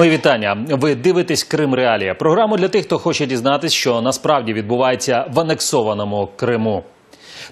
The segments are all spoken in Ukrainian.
Мої вітання. Ви дивитесь Крим Реалія. Програму для тих, хто хоче дізнатись, що насправді відбувається в анексованому Криму.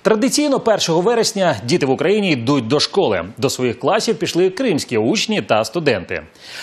Традиційно 1 вересня діти в Україні йдуть до школи. До своїх класів пішли кримські учні та студенти.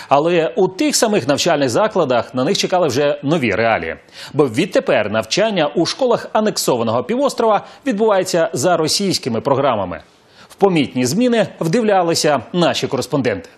Але у тих самих навчальних закладах на них чекали вже нові реалії. Бо відтепер навчання у школах анексованого півострова відбувається за російськими програмами. В помітні зміни вдивлялися наші кореспонденти.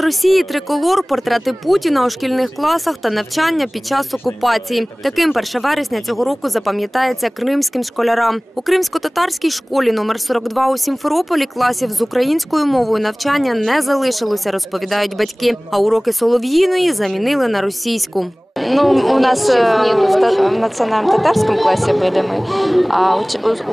Гімн Росії, триколор, портрети Путіна у шкільних класах та навчання під час окупації. Таким 1 вересня цього року запам'ятається кримським школярам. У кримсько-татарській школі номер 42 у Сімферополі класів з українською мовою навчання не залишилося, розповідають батьки. А уроки солов'їної замінили на російську. Ну, у нас э, в, та- в национальном татарском классе были мы, а уч- у-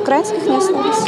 украинских не осталось.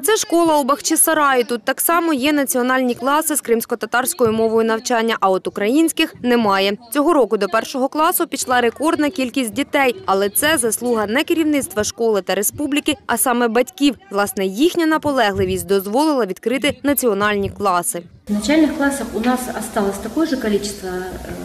А це школа у Бахчисараї. Тут так само є національні класи з кримсько-татарською мовою навчання, а от українських немає. Цього року до першого класу пішла рекордна кількість дітей, але це заслуга не керівництва школи та республіки, а саме батьків. Власне, їхня наполегливість дозволила відкрити національні класи. В начальных классах у нас осталось такое же количество э,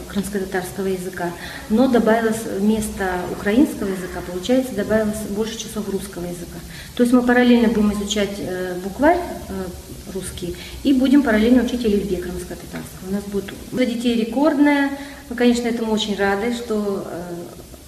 крымско-татарского языка, но добавилось вместо украинского языка, получается, добавилось больше часов русского языка. То есть мы параллельно будем изучать э, букварь э, русский и будем параллельно учить оливье крымско-татарского. У нас будет для детей рекордная. Мы, конечно, этому очень рады, что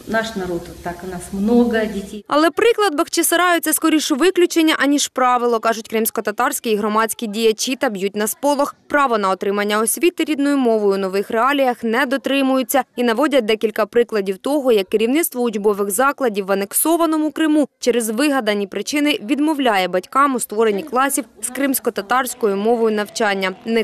наш народ, так у нас много детей. Але приклад Бахчисараю – це скоріше виключення, аніж правило, кажуть кримсько-татарські і громадські діячі та б'ють на сполох. Право на отримання освіти рідною мовою у нових реаліях не дотримуються і наводять декілька прикладів того, як керівництво учбових закладів в анексованому Криму через вигадані причини відмовляє батькам у створенні класів з кримсько-татарською мовою навчання, не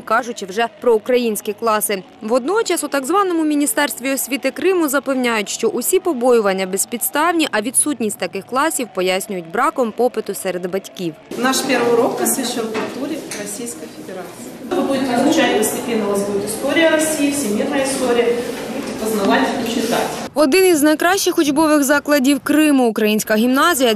кажучи вже про українські класи. Водночас у так званому міністерстві освіти Криму запевняють, що усі побоювання безпідставні, а відсутність таких класів пояснюють браком попиту серед батьків. Наш первый урок посвящен культуре Российской Федерации. Вы будете изучать постепенно, у вас будет история России, всемирная история, будете познавать и читать. Один із найкращих учбових закладів Криму, українська гімназія,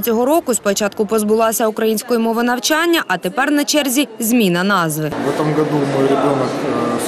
цього року спочатку позбулася української мови навчання, а тепер на черзі зміна назви. В этом году мой ребенок,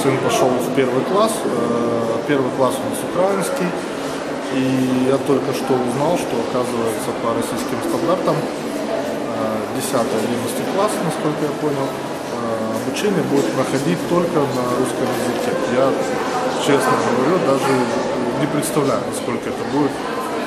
э, сын пошел в первый класс. Э, Первый класс у нас украинский. И я только что узнал, что оказывается по российским стандартам э, 10-11 класс, насколько я понял, э, обучение будет проходить только на русском языке. Я, честно говорю, даже не представляю, насколько это будет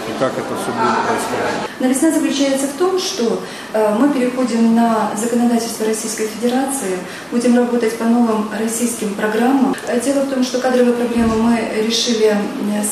и как это все будет происходить. Новизна заключается в том, что э, мы переходим на законодательство Российской Федерации, будем работать по новым российским программам. Дело в том, что кадровые проблемы мы решили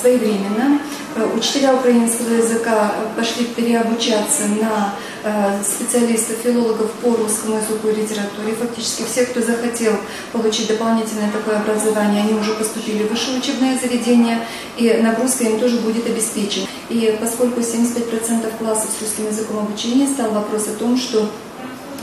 своевременно. Э, Учителя украинского языка пошли переобучаться на э, специалистов, филологов по русскому языку и литературе. Фактически все, кто захотел получить дополнительное такое образование, они уже поступили в высшее учебное заведение, и нагрузка им тоже будет обеспечена. И поскольку 75% классов с русским языком обучения, стал вопрос о том, что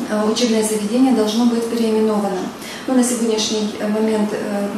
э, учебное заведение должно быть переименовано. Но на сегодняшний э, момент э,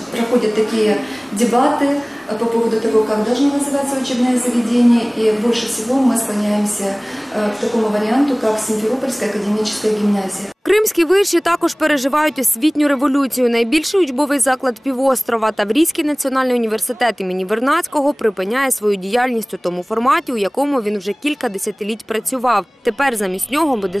проходят такие дебаты э, по поводу того, как должно называться учебное заведение, и больше всего мы склоняемся э, к такому варианту, как Симферопольская академическая гимназия. Кримські виші також переживають освітню революцію. Найбільший учбовий заклад півострова Таврійський національний університет імені Вернацького припиняє свою діяльність у тому форматі, у якому він вже кілька десятиліть працював. Тепер замість нього буде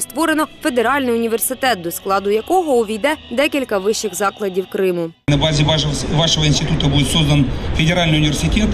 створено федеральний університет, до складу якого увійде декілька вищих закладів Криму. На базе вашего, вашего института будет создан федеральный университет.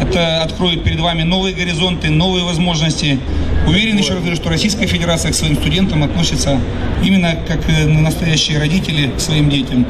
Это откроет перед вами новые горизонты, новые возможности. Уверен еще раз говорю, что Российская Федерация к своим студентам относится именно как э, настоящие родители к своим детям.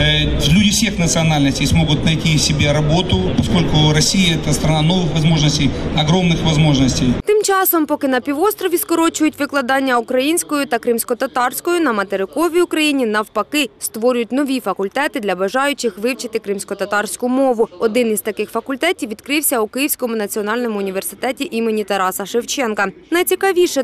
Э, Люди всех национальностей смогут найти себе работу, поскольку Россия – это страна новых возможностей, огромных возможностей. Часом, поки на півострові скорочують викладання українською та кримсько-татарською, на материковій Україні навпаки створюють нові факультети для бажаючих вивчити кримсько-татарську мову. Один із таких факультетів відкрився у Київському національному університеті імені Тараса Шевченка. Найцікавіше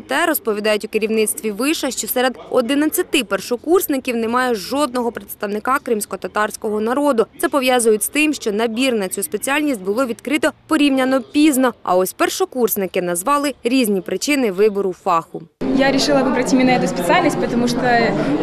те, розповідають у керівництві виша, що серед 11 першокурсників немає жодного представника кримсько-татарського народу. Це пов'язують з тим, що набір на цю спеціальність було відкрито порівняно пізно. А ось першокурсники назвали різні причини вибору фаху. Я решила выбрать именно эту специальность, потому что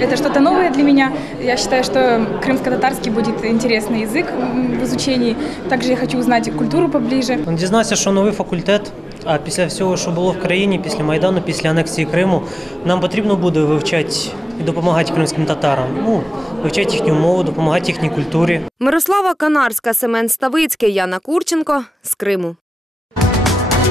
это что-то новое для меня. Я считаю, что крымско-татарский будет интересный язык м, в изучении. Также я хочу узнать культуру поближе. Дізнався, що новий факультет. А після всього, що було в країні, після Майдану, після анексії Криму, нам потрібно буде вивчати і допомагати кримським татарам. Ну, вивчати їхню мову, допомагати їхній культурі. Мирослава Канарська, Семен Ставицький, Яна Курченко з Криму.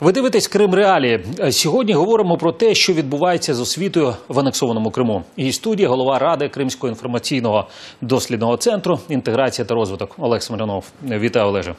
Ви дивитесь Крим Реалії. Е, Сьогодні говоримо про те, що відбувається з освітою в анексованому Криму. І студія голова ради Кримського інформаційного дослідного центру інтеграція та розвиток Олег Смирянов. Вітаю, Олеже.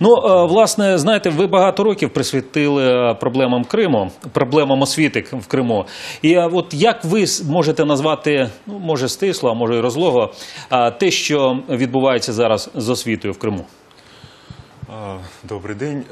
Ну е, власне, знаєте, ви багато років присвятили е, проблемам Криму, проблемам освіти в Криму. І от як ви можете назвати, ну може стисло, а може і розлого, те, що відбувається зараз з освітою в Криму? Добрий день.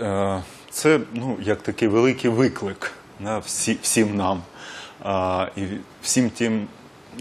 Е, Це ну, як такий великий виклик на всі, всім нам а, і всім тим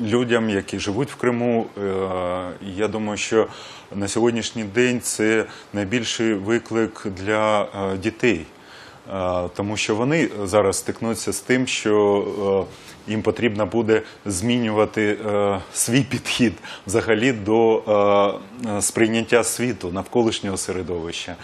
людям, які живуть в Криму. А, Я думаю, що на сьогоднішній день це найбільший виклик для а, дітей. Е, Тому що вони зараз стикнуться з тим, що е, їм потрібно буде змінювати е, свій підхід взагалі до сприйняття світу, навколишнього середовища.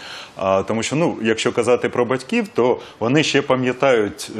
Тому що, ну, якщо казати про батьків, то вони ще пам'ятають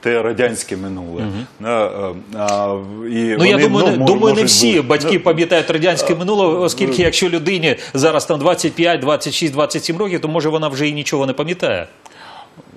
те радянське минуле. І Ну, я вони, думаю, не, думаю, не всі бути- батьки пам'ятають радянське минуле, оскільки якщо людині зараз там 25, 26, 27 років, то може вона вже і нічого не пам'ятає.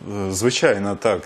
Е, Звичайно, так.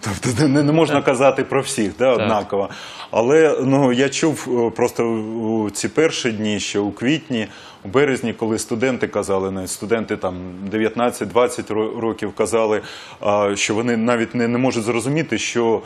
Тобто не, не можна казати про всіх, да, однаково. Але ну, я чув е, просто у ці перші дні, що у квітні, у березні, коли студенти казали, навіть студенти там 19-20 ро- років казали, що вони навіть не, не можуть зрозуміти, що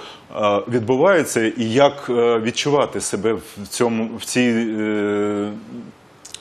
відбувається, і як е, відчувати себе в цьому в цій.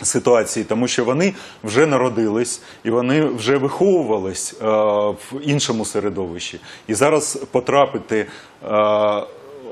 Е, ситуації, тому що вони вже народились і вони вже виховувались е, в іншому середовищі. І зараз потрапити е,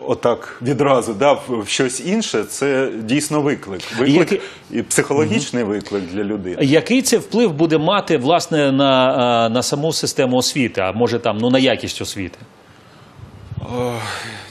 отак відразу да, в щось інше це дійсно виклик. Виклик і психологічний виклик для людини. Який це вплив буде мати власне на, на саму систему освіти, а може там ну на якість освіти?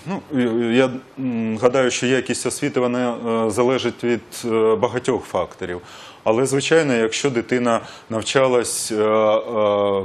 Ну, я гадаю, що якість освіти вона е, залежить від е, багатьох факторів. Але, звичайно, якщо дитина навчалась е, е,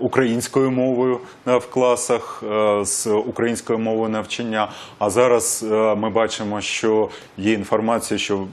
українською мовою е, в класах з українською мовою навчання, а зараз ми бачимо, що є інформація, що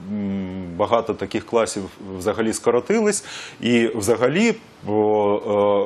багато таких класів взагалі скоротились, і взагалі е,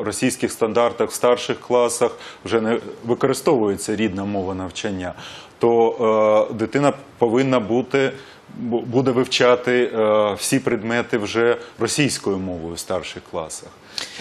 російських стандартах в старших класах вже не використовується рідна мова навчання, то дитина повинна бути бу- буде вивчати е, всі предмети вже російською мовою в старших класах.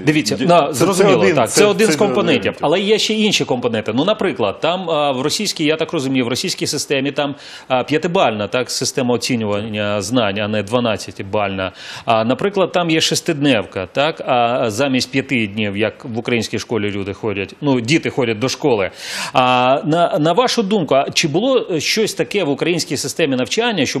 Дивіться, на, це- зрозуміло, один- так, це, один з компонентів, але є ще інші компоненти. Ну, наприклад, там а, в російській, я так розумію, в російській системі там а, п'ятибальна так, система оцінювання знань, а не 12-бальна. А, наприклад, там є шестидневка, так, а замість п'яти днів, як в українській школі люди ходять, ну, діти ходять до школи. А, на, на вашу думку, а чи було щось таке в українській системі навчання, що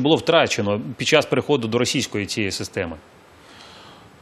було втрачено під час переходу до російської цієї системи?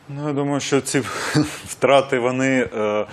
Ну, я думаю, що ці втрати вони. е,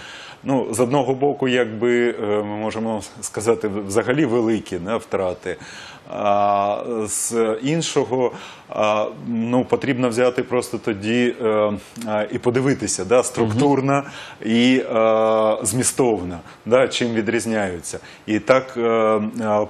Ну, з одного боку, якби е, ми можемо сказати, взагалі великі не, втрати. З іншого, ну, потрібно взяти просто тоді е, і подивитися, да, структурно і змістовно, да, чим відрізняються. І так е, е,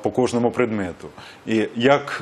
по кожному предмету. І як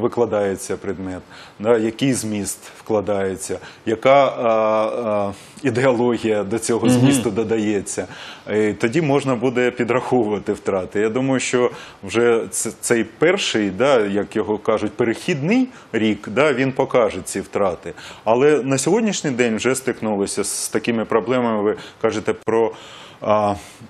викладається предмет, да, який зміст вкладається, яка ідеологія до цього змісту додається. І тоді можна буде підраховувати втрати. Я думаю, що вже цей перший перший, да, як його кажуть, перехідний рік, да, він покаже ці втрати. Але на сьогоднішній день вже стикнулися з такими проблемами. Ви кажете про а,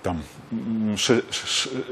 там.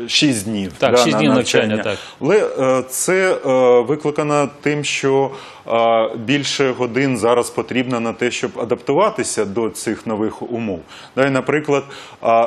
Шість днів Так, да, шість на днів навчання, так. але це е, викликано тим, що е, більше годин зараз потрібно на те, щоб адаптуватися до цих нових умов. Да, і, наприклад,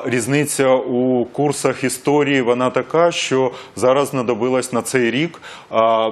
різниця у курсах історії вона така, що зараз знадобилась на цей рік е, е,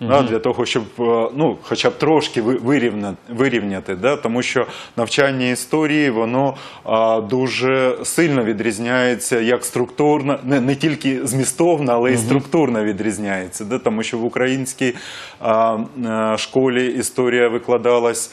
година. Да, для того, щоб е, ну, хоча б трошки ви- вирівняти, вирівняти да, тому що навчання історії воно а, дуже сильно відрізняється як структурно, не, не тільки змістовно, але й структурно відрізняється. Да, тому що в українській а, а, школі історія викладалась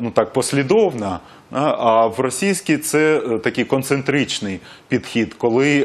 ну, так, послідовно. А а в російській це е, такий концентричний підхід, коли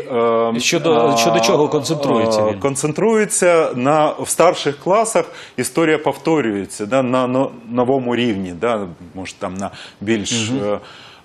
е, Щодо- а, щодо чого концентрується він? концентрується на в старших класах. Історія повторюється да, на новому рівні, да, може там на більш. е,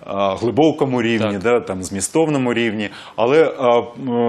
а, Глибокому рівні, Так. да, там, змістовному рівні, але а,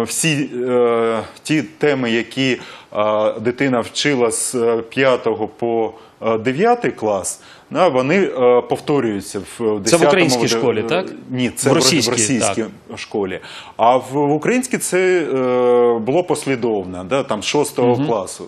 всі е, ті теми, які а, дитина вчила з 5 по 9 клас, да, вони е, повторюються в 10 Це в українській школі, так? Ні, це В російській, в російській школі. А в, в українській це е, було послідовно, да, там з 6 класу.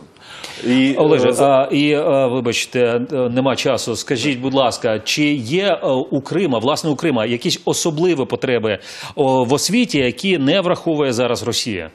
І, Олеже, е, за- а, і е, вибачте, е, нема часу. Скажіть, будь ласка, чи є е, у Крима, власне, у Крима, якісь особливі потреби в освіті, які не враховує зараз Росія?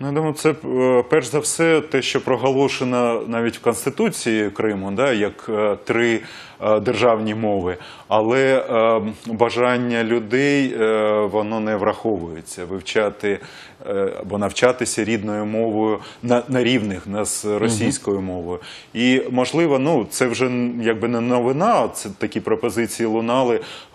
Ну, я думаю, це е, перш за все те, що проголошено навіть в Конституції Криму, да, як е, три державні мови, але е, бажання людей е, воно не враховується вивчати е, або навчатися рідною мовою на, на рівних на з російською мовою. І можливо, ну це вже якби не новина. Це такі пропозиції лунали,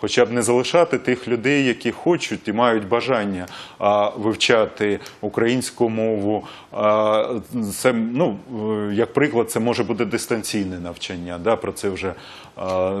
хоча б не залишати тих людей, які хочуть і мають бажання а, вивчати українську мову. А, це ну е, як приклад, це може бути дистанційне навчання. Да, про це вже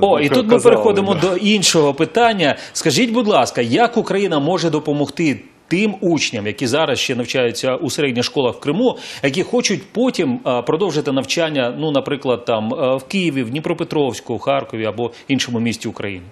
О, і тут ми переходимо до іншого питання. Скажіть, будь ласка, як Україна може допомогти тим учням, які зараз ще навчаються у середніх школах в Криму, які хочуть потім продовжити навчання, ну, наприклад, там в Києві, в Дніпропетровську, в Харкові або іншому місті України?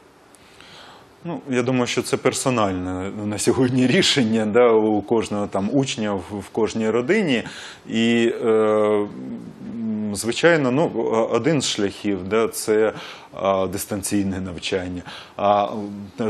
Ну, я думаю, що це персональне на сьогодні рішення да, у кожного там учня в, в кожній родині. І, е, звичайно, ну, один з шляхів да, це а, дистанційне навчання. А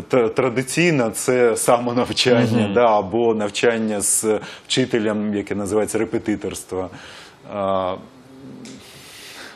т- традиційно це самонавчання да, або навчання з вчителем, яке називається репетиторство.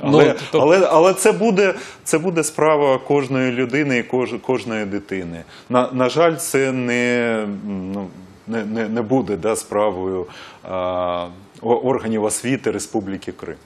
А, Ну, але, то- але, але це буде, це буде справа кожної людини і кож, кожної дитини. На, на жаль, це не, ну, не, не, не буде да, справою а, органів освіти Республіки Крим.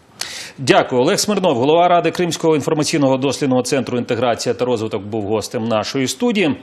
Дякую. Олег Смирнов, голова Ради Кримського інформаційного дослідного центру інтеграція та розвиток, був гостем нашої студії.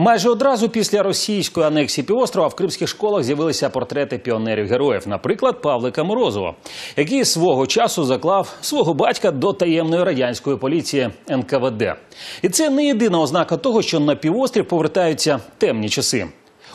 Майже одразу після російської анексії півострова в кримських школах з'явилися портрети піонерів-героїв, наприклад, Павлика Морозова, який свого часу заклав свого батька до таємної радянської поліції НКВД. І це не єдина ознака того, що на півострів повертаються темні часи.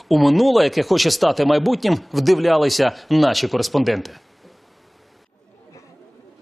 У минуле, яке хоче стати майбутнім, вдивлялися наші кореспонденти.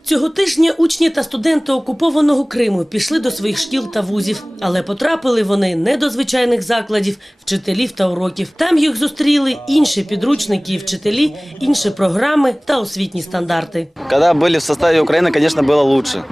Цього тижня учні та студенти окупованого Криму пішли до своїх шкіл та вузів, але потрапили вони не до звичайних закладів, вчителів та уроків. Там їх зустріли інші підручники і вчителі, інші програми та освітні стандарти. Когда были в составе Украины, конечно, было лучше.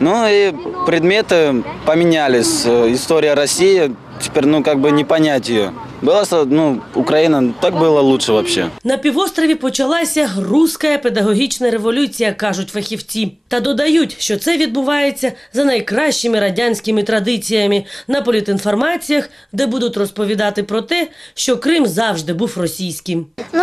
Ну и предметы поменялись. Э, История России, теперь, ну, как бы не понять ее. Была, со- ну, Украина, так было лучше вообще. На півострові почалася руська педагогічна революція, кажуть фахівці. Та додають, що це відбувається за найкращими радянськими традиціями на політінформаціях, де будуть розповідати про те, що Крим завжди був російським. Ну,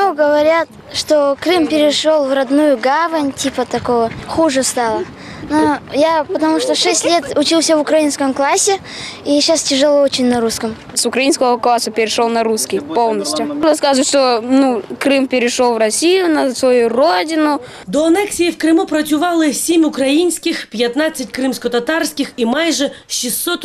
говорят, что Крым перешел в родную гавань, типа такого, хуже стало. Но я, потому что 6 лет учился в украинском классе, и сейчас тяжело очень на русском. с украинского класса перешел на русский полностью. Рассказывают, что ну, Крым перешел в Россию, на свою родину. До анексії в Криму працювали 7 українських, 15 кримсько-татарських і майже 600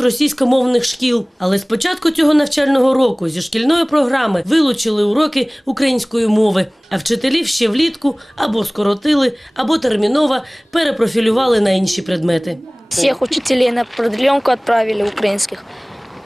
російськомовних шкіл. Але з початку цього навчального року зі шкільної програми вилучили уроки української мови, а вчителів ще влітку або скоротили, або терміново перепрофілювали на інші предмети. Всех учителей на продленку отправили украинских.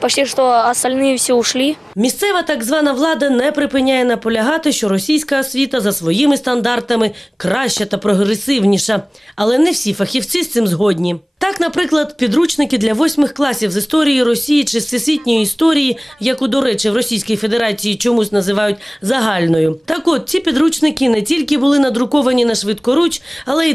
Почти что остальные все ушли. Місцева так звана влада не припиняє наполягати, що російська освіта за своїми стандартами краща та прогресивніша. Але не всі фахівці з цим згодні. Так, наприклад, підручники для восьмих класів з історії Росії чи всесвітньої історії, яку, до речі, в Російській Федерації чомусь називають загальною. Так от, ці підручники не тільки були надруковані на швидкоруч, але й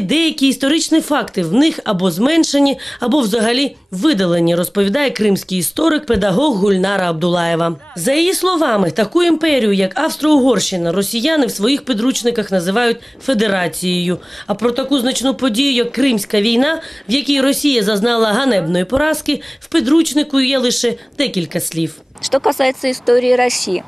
деякі історичні факти в них або зменшені, або взагалі видалені, розповідає кримський історик, педагог Гульнара Абдулаєва. За її словами, таку імперію, як Австро-Угорщина, росіяни в своїх підручниках називають федерацією. А про таку значну подію, як Кримська війна, в якій Росія зазнала ганебної поразки, в підручнику є лише декілька слів. Что касается истории России,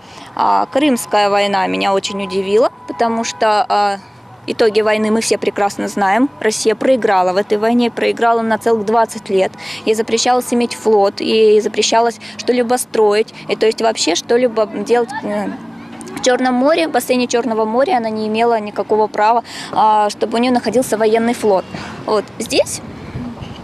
а, Крымская война меня очень удивила, потому что а, итоги войны мы все прекрасно знаем. Россия проиграла в этой войне, проиграла на целых 20 лет. Ей запрещалось иметь флот, ей запрещалось что-либо строить, и то есть вообще что-либо делать э, в Черном море, в бассейне Черного моря она не имела никакого права, а, чтобы у нее находился военный флот. Вот здесь,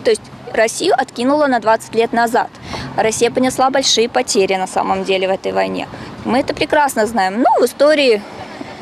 то есть Россию откинула на 20 лет назад. Россия понесла большие потери на самом деле в этой войне. Мы это прекрасно знаем. Ну, в истории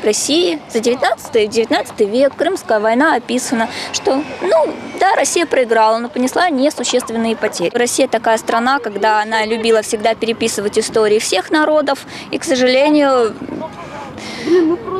России за 19, 19 век Крымская война описана, что, ну, да, Россия проиграла, но понесла несущественные потери. Россия такая страна, когда она любила всегда переписывать истории всех народов, и, к сожалению,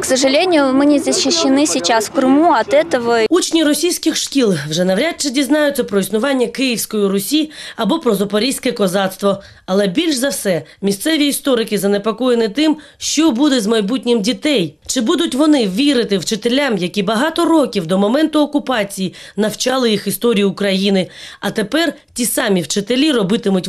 к сожалению, мы не защищены сейчас в Крыму от этого. Учні російських шкіл вже навряд чи дізнаються про існування Київської Русі або про запорізьке козацтво. Але більш за все місцеві історики занепокоєні тим, що буде з майбутнім дітей. Чи будуть вони вірити вчителям, які багато років до моменту окупації навчали їх історії України? А тепер ті самі вчителі робитимуть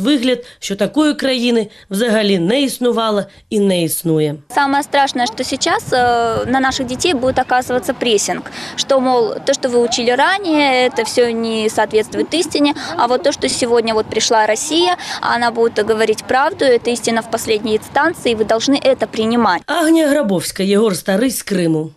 вигляд, що такої країни взагалі не існувало і не існує. Самое страшное, что сейчас э, на наших детей будет оказываться прессинг, что, мол, то, что вы учили ранее, это все не соответствует истине, а вот то, что сегодня вот пришла Россия, она будет говорить правду, это истина в последней инстанции, и вы должны это принимать. Агнія Грабовська, Єгор Старий з Криму.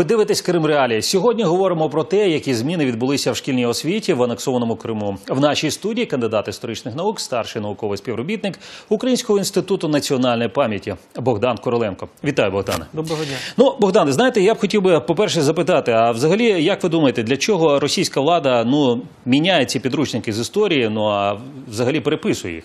Ви дивитесь Крим Реалії. Сьогодні говоримо про те, які зміни відбулися в шкільній освіті в анексованому Криму. В нашій студії кандидат історичних наук, старший науковий співробітник Українського інституту національної пам'яті Богдан Короленко. Вітаю, Богдане. Доброго дня. Ну, Богдане, знаєте, я б хотів би, по-перше, запитати, а взагалі, як ви думаєте, для чого російська влада ну, міняє ці підручники з історії, ну а взагалі переписує їх?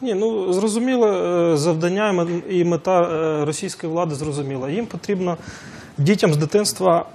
Ні, ну зрозуміло, е, завдання і мета е, російської влади зрозуміла. Їм потрібно дітям з дитинства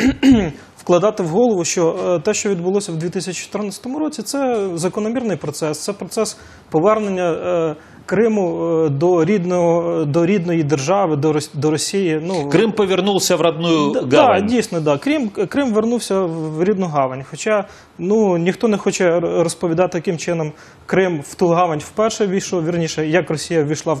вкладати в голову, що е, те, що відбулося в 2014 році, це закономірний процес, це процес повернення е, Криму е, до рідного до рідної держави, до до Росії. Ну Крим повернувся в родну гавань. да, дійсно, да. Крим, Крим вернувся в рідну гавань. Хоча ну, ніхто не хоче розповідати, яким чином Крим в ту гавань вперше війшов, вірніше, як Росія війшла в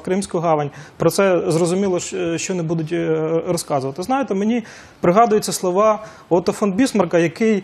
Кримську гавань. Про це зрозуміло, що не будуть е, розказувати. Знаєте, мені пригадуються слова Отто фон Бісмарка, який.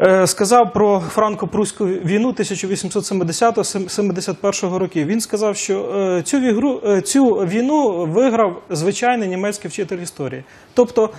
Е, Сказав про франко-пруську війну 1870-71 років. Він сказав, що е, цю вігру, е, цю війну виграв звичайний німецький вчитель історії. Тобто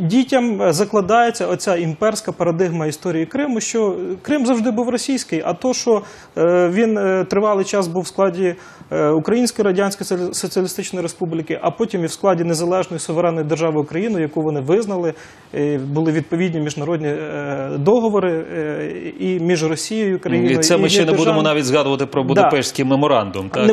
дітям закладається оця імперська парадигма історії Криму, що Крим завжди був російський, а то, що е, він е, тривалий час був в складі е, Української Радянської Соціалістичної Республіки, а потім і в складі незалежної суверенної держави України, яку вони визнали, е, були відповідні міжнародні е, е, договори е, і між Росією і Україною. І це ми і ще не будемо навіть згадувати про Будапештський меморандум. Так? Не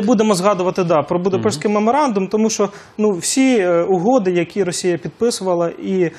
будемо згадувати да, про Будапештський меморандум, тому що ну, всі е, угоди, які Росія підписувала, і е,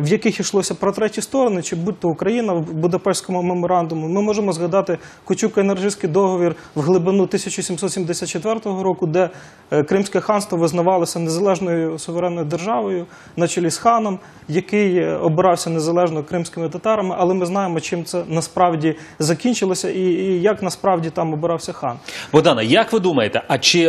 в яких йшлося про треті сторони, чи будь-то Україна в Будапештському меморандуму, ми можемо згадати Кучук-Енергійський договір в глибину 1774 року, де е, Кримське ханство визнавалося незалежною суверенною державою на чолі з ханом, який е, обирався незалежно кримськими татарами, але ми знаємо, чим це насправді закінчилося і, і як насправді там обирався хан. Богдана, як ви думаєте, а чи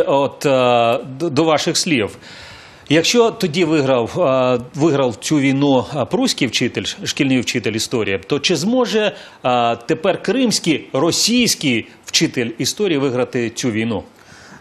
от до ваших слів? Якщо тоді виграв, виграв цю війну пруський вчитель, шкільний вчитель історії, то чи зможе тепер кримський російський вчитель історії виграти цю війну?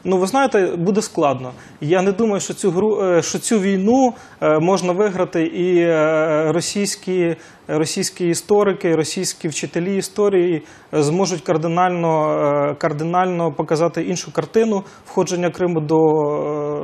Ну, ви знаєте, буде складно. Я не думаю, що цю гру, е, що цю війну е, можна виграти і е, російські, російські історики, російські вчителі історії зможуть кардинально, кардинально показати іншу картину входження Криму до,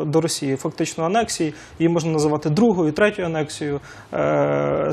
до Росії, фактично анексії. Її можна називати другою, третьою анексією.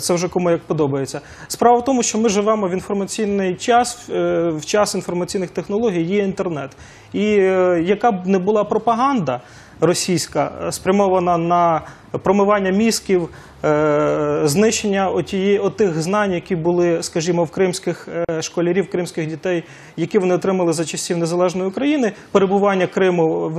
Це вже кому як подобається. Справа в тому, що ми живемо в інформаційний час, в час інформаційних технологій є інтернет. І е, яка б не була пропаганда російська, е, спрямована на промивання мізків, е, знищення отієї, отих знань, які були, скажімо, в кримських е, школярів, кримських дітей, які вони отримали за часів незалежної України, перебування Криму в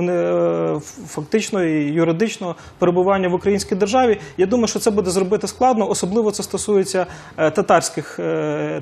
е, фактично і юридично перебування в українській державі. Я думаю, що це буде зробити складно, особливо це стосується татарських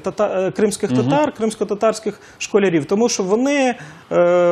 тата, кримських татар, кримсько-татарських школярів, тому що вони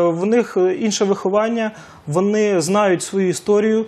в них інше виховання, вони знають свою історію,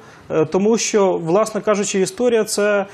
тому що, власне кажучи, історія це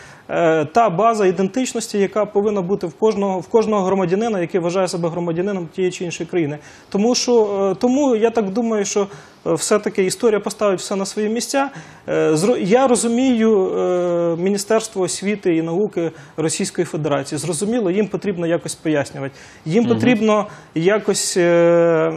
та база ідентичності, яка повинна бути в кожного в кожного громадянина, який вважає себе громадянином тієї чи іншої країни. Тому що е, тому я так думаю, що е, все-таки історія поставить все на свої місця. Е, Я розумію е, Міністерство освіти і науки Російської Федерації. Зрозуміло, їм потрібно якось пояснювати. Їм потрібно якось е,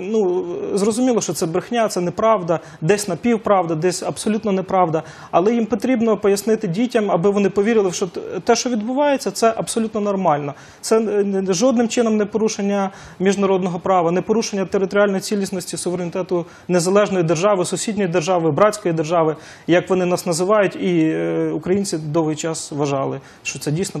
ну зрозуміло, що це брехня, це неправда, десь напівправда, десь абсолютно неправда. Але їм потрібно пояснити дітям, аби вони повірили, що те, що відбувається, це абсолютно нормально. Це жодним чином не порушення міжнародного права, не порушення територіальної цілісності суверенітету незалежної держави, сусідньої держави, братської держави, як вони нас називають, і е, українці довгий час вважали, що це дійсно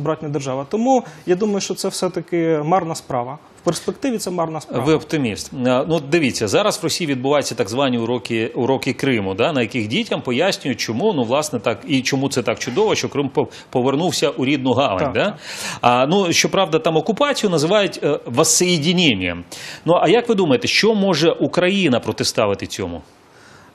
братня держава. Тому я думаю, що це все таки марна справа. Перспективі це марна справа. Ви оптиміст. Ну дивіться, зараз в Росії відбуваються так звані уроки, уроки Криму, да, на яких дітям пояснюють, чому ну власне так і чому це так чудово, що Крим пов- повернувся у рідну гавань. Так, да? А ну щоправда, там окупацію називають е, воссоєдіненням. Ну а як ви думаєте, що може Україна протиставити цьому?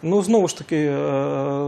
Ну, знову ж таки, е,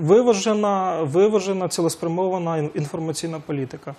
виважена, виважена, цілеспрямована інформаційна політика.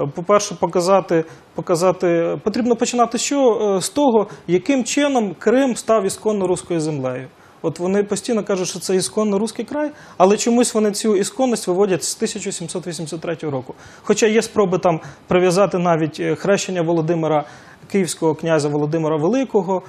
Е, По-перше, показати, показати потрібно починати що? Е, з того, яким чином Крим став ісконно руською землею. От вони постійно кажуть, що це ісконно руський край, але чомусь вони цю ісконність виводять з 1783 року. Хоча є спроби там прив'язати навіть е, хрещення Володимира, київського князя Володимира Великого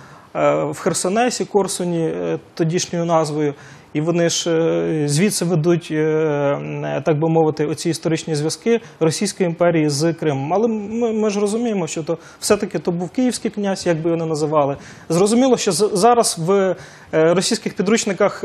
в Херсонесі, Корсуні, тодішньою назвою. І вони ж е, звідси ведуть, е, е, так би мовити, оці історичні зв'язки Російської імперії з Кримом. Але ми, ми ж розуміємо, що то все-таки то був київський князь, як би його не називали. Зрозуміло, що зараз в російських підручниках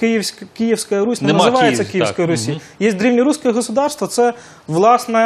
Київська, Київська Русь не Нема називається Київ, Київською Русі. мгм. Є древньоруське государство, це власне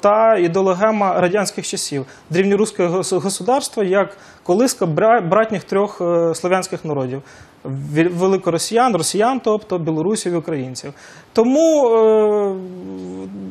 та ідеологема радянських часів. Древньоруське гос- государство як колиска бра- братніх трьох слов'янських народів. Великоросіян, росіян, тобто білорусів і українців. Тому е,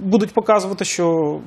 будуть показувати, що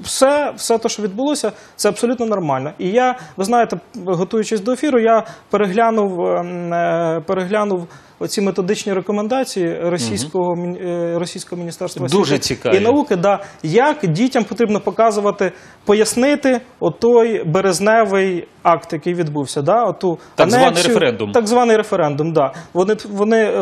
все, все те, що відбулося, це абсолютно нормально. І я, ви знаєте, готуючись до ефіру, я переглянув, ем, е, переглянув оці методичні рекомендації російського, мін- е, російського міністерства Дуже освіти цікаві. і науки, да, як дітям потрібно показувати, пояснити отой березневий акт, який відбувся. Да, оту Так званий анексію, референдум. Так званий референдум, да. Вони, вони,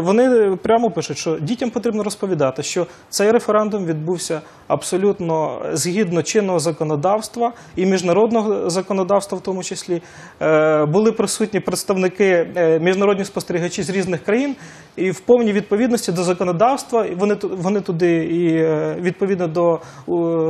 вони прямо пишуть, що дітям потрібно розповідати, що цей референдум відбувся абсолютно згідно чинного законодавства і міжнародного законодавства, в тому числі. Е, були присутні представники е, міжнародні спостерігачі з різних країн. І в повній відповідності до законодавства вони вони туди і е, відповідно до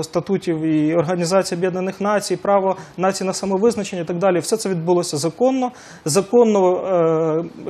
статутів і Організації Об'єднаних Націй, право націй на самовизначення і так далі. Все це відбулося законно. Законно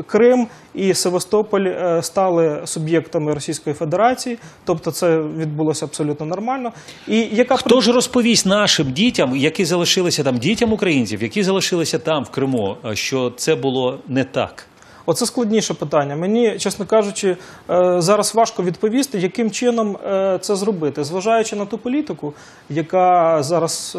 Крим і Севастополь е, стали суб'єктами Російської Федерації, тобто це відбулося абсолютно нормально. І яка Хто ж розповість нашим дітям, які залишилися там, дітям українців, які залишилися там в Криму, е, що це було не так? Оце складніше питання. Мені, чесно кажучи, е, зараз важко відповісти, яким чином це зробити, зважаючи на ту політику, яка зараз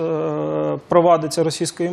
провадиться Російською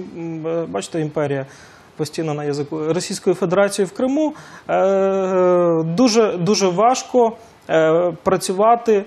бачите, імперія. Постійно на язику Російської Федерації в Криму. Е, дуже дуже важко е, працювати е,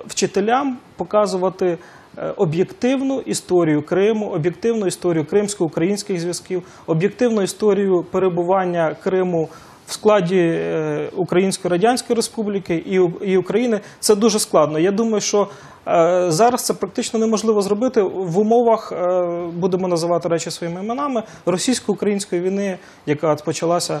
вчителям, показувати е, об'єктивну історію Криму, об'єктивну історію кримсько-українських зв'язків, об'єктивну історію перебування Криму в складі е, Української Радянської Республіки і, України. Це дуже складно. Я думаю, що е, зараз це практично неможливо зробити в умовах, е, будемо називати речі своїми іменами, російсько-української війни, яка почалася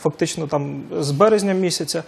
фактично там з березня місяця.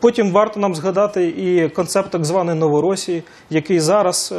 Потім варто нам згадати і концепт так званої Новоросії, який зараз,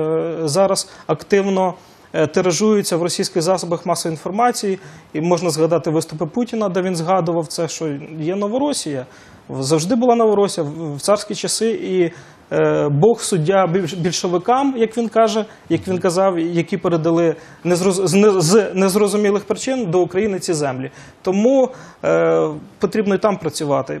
зараз активно е, тиражується в російських засобах масової інформації. І можна згадати виступи Путіна, де він згадував це, що є Новоросія. Завжди була Новоросія в в царські часи, і е, Бог суддя більшовикам, як він каже, як він казав, які передали з незрозумілих причин до України ці землі. Тому е, потрібно і там працювати.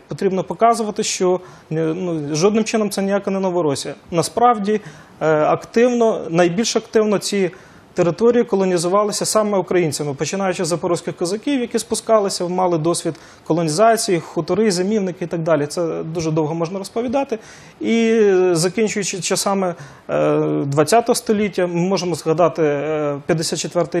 Потрібно показувати, що е, ну, жодним чином це ніяка не Новоросія. Насправді е, активно, найбільш активно ці території колонізувалися саме українцями, починаючи з запорозьких козаків, які спускалися, мали досвід колонізації, хутори, зимівники і так далі. Це дуже довго можна розповідати. І е, закінчуючи часами ХХ століття, ми можемо згадати е, 54-й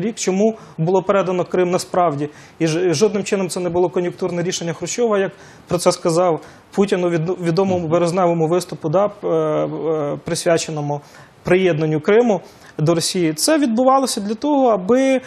рік, чому було передано Крим насправді. І жодним чином це не було кон'юнктурне рішення Хрущова, як про це сказав Путін у від- відомому березневому виступу, да, е, е, присвяченому приєднанню Криму до Росії. Це відбувалося для того, аби е,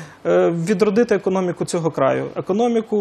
відродити економіку цього краю, економіку,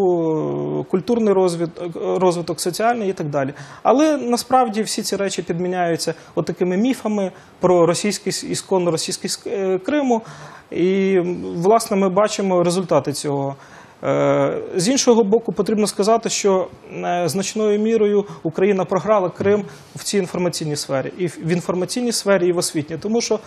е, культурний розвиток, розвиток соціальний і так далі. Але насправді всі ці речі підміняються отакими міфами про російський ісконно російський е, Криму. І власне ми бачимо результати цього. Е, З іншого боку, потрібно сказати, що е, значною мірою Україна програла Крим в цій інформаційній сфері, і в інформаційній сфері, і в освітній, тому що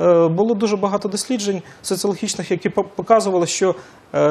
е, було дуже багато досліджень соціологічних, які показували, що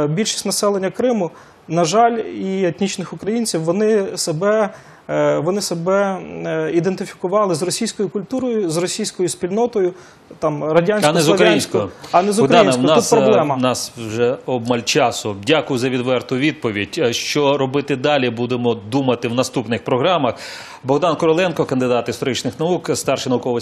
більшість населення Криму, на жаль, і етнічних українців, вони себе. Е, Вони себе е, ідентифікували з російською культурою, з російською спільнотою, там радянською, А не з слов'янською, українською. а не з українською. Тут проблема. е, в нас вже обмаль часу. Дякую за відверту відповідь. Що робити далі, будемо думати в наступних програмах. Богдан Короленко, кандидат історичних наук, старший науковий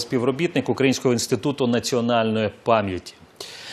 співробітник Українського інституту національної пам'яті.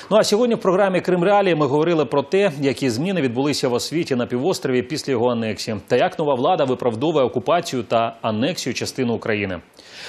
Ну а сьогодні в програмі Крим Реалії ми говорили про те, які зміни відбулися в освіті на півострові після його анексії, та як нова влада виправдовує окупацію та анексію частини України.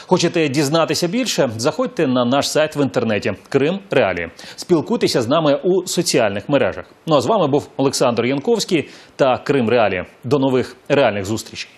Хочете дізнатися більше? Заходьте на наш сайт в інтернеті Крим Реалії. Спілкуйтеся з нами у соціальних мережах. Ну а з вами був Олександр Янковський та Крим Реалії. До нових реальних зустрічей.